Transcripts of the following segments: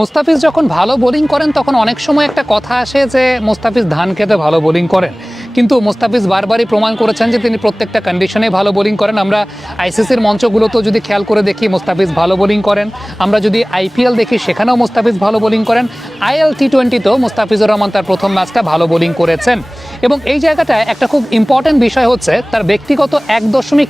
মোস্তাফিজ যখন ভালো বোলিং করেন, তখন অনেক সময় একটা কথা আসে যে, মোস্তাফিজ ধান খেতে ভালো বোলিং করেন। কিন্তু মোস্তাফিজ বারবারই প্রমাণ করেছেন যে তিনি প্রত্যেকটা কন্ডিশনে ভালো বোলিং করেন। আমরা আইসিসির মঞ্চগুলোতেও যদি খেয়াল করে দেখি, মোস্তাফিজ ভালো বোলিং করেন। আমরা যদি আইপিএল দেখি, সেখানেও মোস্তাফিজ ভালো বোলিং করেন। আইএল টি টোয়েন্টিতেও মোস্তাফিজুর রহমান তার প্রথম ম্যাচটা ভালো বোলিং করেছেন। এবং এই জায়গাটায় একটা খুব ইম্পর্ট্যান্ট বিষয় হচ্ছে, তার ব্যক্তিগত এক দশমিক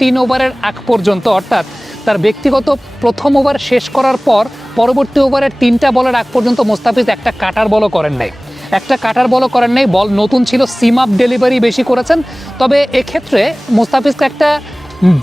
তিন ওভারের আগ পর্যন্ত, অর্থাৎ তার ব্যক্তিগত প্রথম ওভার শেষ করার পর, পরবর্তী ওভারের তিনটা বলের আগ পর্যন্ত মোস্তাফিজ একটা কাটার বলও করেন নাই। একটা কাটার বলও করেন নাই, বল নতুন ছিল সিম আপ ডেলিভারি বেশি করেছেন। তবে এক্ষেত্রে মোস্তাফিজকে একটা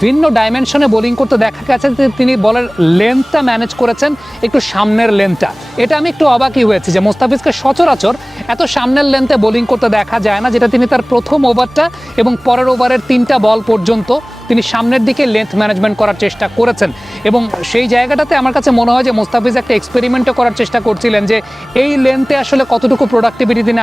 ভিন্ন ডাইমেনশনে বোলিং করতে দেখা গেছে যে তিনি বলের লেন্থটা ম্যানেজ করেছেন, একটু সামনের লেন্থটা এটা আমি একটু অবাকই হয়েছি যে মোস্তাফিজকে সচরাচর এত সামনের লেন্থে বোলিং করতে দেখা যায় না, যেটা তিনি তার প্রথম ওভারটা এবং পরের ওভারের তিনটা বল পর্যন্ত তিনি সামনের দিকে লেন্থ ম্যানেজমেন্ট করার চেষ্টা করেছেন। এবং সেই জায়গাটাতে আমার কাছে মনে হয় যে মোস্তাফিজ একটা এক্সপেরিমেন্টও করার চেষ্টা করছিলেন যে এই লেন্থে আসলে কতটুকু প্রোডাক্টিভিটি তিনি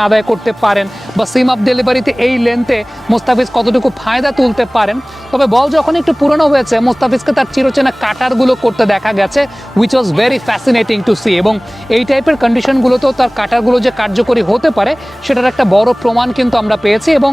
আদায় করতে পারেন বা সিম আপ ডেলিভারিতে এই লেন্থে মোস্তাফিজ কতটুকু ফায়দা তুলতে পারেন। তবে বল যখন একটু পুরনো হয়েছে, মোস্তাফিজকে তার চিরচেনা কাটারগুলো করতে দেখা গেছে which was very fascinating to see এবং এই টাইপের কন্ডিশনগুলোতেও তার কাটারগুলো যে কার্যকরী হতে পারে, সেটার একটা বড় প্রমাণ কিন্তু আমরা পেয়েছি এবং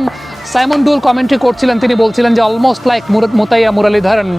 সাইমন ডুল কমেন্ট্রি করছিলেন, তিনি বলছিলেন যে অলমোস্ট লাইক মোতাইয়া মুরালীধরন,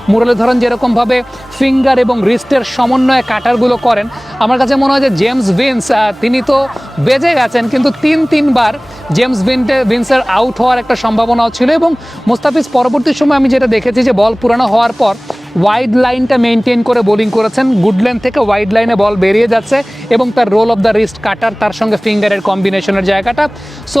মুরলীধরন যেরকমভাবে ফিঙ্গার এবং রিস্টের সমন্বয়ে কাটারগুলো করেন, আমার কাছে মনে হয় যে জেমস ভিন্স তিনি তো বেজে গেছেন, কিন্তু তিন তিনবার জেমস ভিনটে ভিন্সের আউট হওয়ার একটা সম্ভাবনাও ছিল এবং মোস্তাফিজ পরবর্তী সময় আমি যেটা দেখেছি যে বল পুরানো হওয়ার পর ওয়াইড লাইনটা মেনটেন করে বোলিং করেছেন। গুড লাইন থেকে ওয়াইড লাইনে বল বেরিয়ে যাচ্ছে এবং তার roll of the wrist cutter তার সঙ্গে ফিঙ্গারের কম্বিনেশনের জায়গাটা। So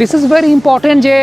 this is very important যে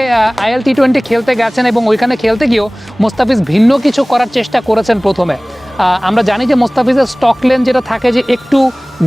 আইএল টি টোয়েন্টি খেলতে গেছেন এবং ওইখানে খেলতে গিয়েও মোস্তাফিজ ভিন্ন কিছু করার চেষ্টা করেছেন প্রথমে। আমরা জানি যে মোস্তাফিজের স্টক লেন যেটা থাকে যে একটু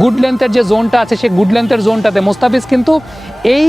গুড লেন্থের যে জোনটা আছে, সেই গুড লেন্থের জোনটাতে মোস্তাফিজ কিন্তু এই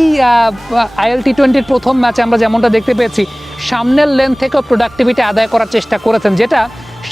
আইএল টি টোয়েন্টির প্রথম ম্যাচে আমরা যেমনটা দেখতে পেয়েছি, সামনের লেন থেকেও প্রোডাক্টিভিটি আদায় করার চেষ্টা করেছেন, যেটা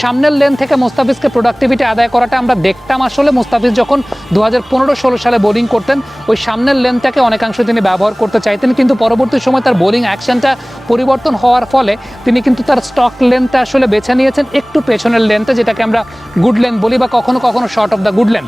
সামনের লেন থেকে মোস্তাফিজকে প্রোডাক্টিভিটি আদায় করাটা আমরা দেখতাম আসলে। মোস্তাফিজ যখন দু হাজার পনেরো ষোলো সালে বোলিং করতেন, ওই সামনের লেনটাকে অনেকাংশ তিনি ব্যবহার করতে চাইতেন, কিন্তু পরবর্তী সময় তার বোলিং অ্যাকশনটা পরিবর্তন হওয়ার ফলে তিনি কিন্তু তার স্টক লেনটা আসলে বেছে নিয়েছেন একটু পেছনের লেনটা, যেটাকে আমরা গুড লেন বলি বা কখনো কখনো short of the good length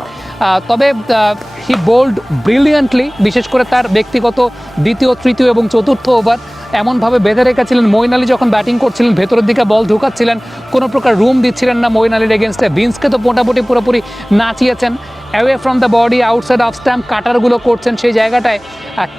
তবে হি বোল্ড ব্রিলিয়ান্টলি বিশেষ করে তার ব্যক্তিগত দ্বিতীয়, তৃতীয় এবং চতুর্থ ওভার এমনভাবে বেঁধে রেখেছিলেন মইন আলী যখন ব্যাটিং করছিলেন, ভেতরের দিকে বল ঢুকাচ্ছিলেন, কোনো প্রকার রুম দিচ্ছিলেন না মইন আলীর এগেনস্টে বিন্সকে তো মোটামুটি পুরোপুরি নাচিয়েছেন। Away from the body outside off stump কাটারগুলো করছেন সেই জায়গাটায়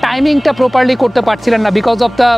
টাইমিংটা প্রপারলি করতে পারছিলেন না because of the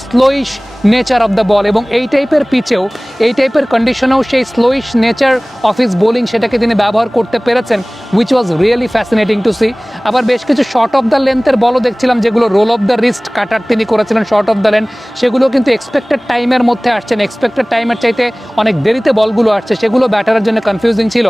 slowish nature of the ball এবং এই টাইপের পিচেও এই টাইপের কন্ডিশনেও সেই slowish nature of his bowling সেটাকে তিনি ব্যবহার করতে পেরেছেন which was really fascinating to see আবার বেশ কিছু শর্ট অফ দ্য লেন্থের বলও দেখছিলাম, যেগুলো roll of the wrist cutter তিনি করেছিলেন শর্ট অফ দ্য লেন্থ সেগুলো কিন্তু এক্সপেক্টেড টাইমের মধ্যে আসছেন এক্সপেক্টেড টাইমের চাইতে অনেক দেরিতে বলগুলো আসছে, সেগুলো ব্যাটারের জন্য কনফিউজিং ছিল।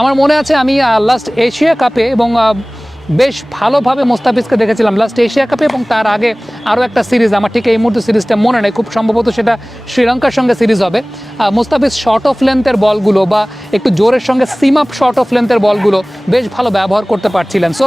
আমার মনে আছে আমি লাস্ট এশিয়া কাপে এবং বেশ ভালোভাবে মোস্তাফিজকে দেখেছিলাম লাস্ট এশিয়া কাপে এবং তার আগে আরও একটা সিরিজ আমার ঠিক এই মুহূর্তে সিরিজটা মনে নেই, খুব সম্ভবত সেটা শ্রীলঙ্কার সঙ্গে সিরিজ হবে। মোস্তাফিজ শর্ট অফ লেন্থের বলগুলো বা একটু জোরের সঙ্গে সিম আপ শর্ট অফ লেন্থের বলগুলো বেশ ভালো ব্যবহার করতে পারছিলেন। সো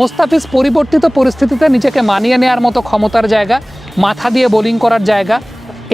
মোস্তাফিজ পরিবর্তিত পরিস্থিতিতে নিজেকে মানিয়ে নেওয়ার মতো ক্ষমতার জায়গা, মাথা দিয়ে বোলিং করার জায়গা,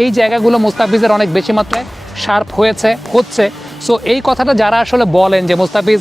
এই জায়গাগুলো মোস্তাফিজের অনেক বেশি মাত্রায় শার্প হয়েছে, হচ্ছে। সো এই কথাটা যারা আসলে বলেন যে মোস্তাফিজ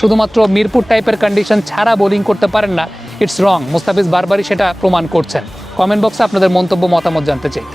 শুধুমাত্র মিরপুর টাইপের কন্ডিশন ছাড়া বোলিং করতে পারেন না। ইটস রং মুস্তাফিজ বারবারই সেটা প্রমাণ করছেন। কমেন্ট বক্সে আপনাদের মন্তব্য, মতামত জানতে চাই।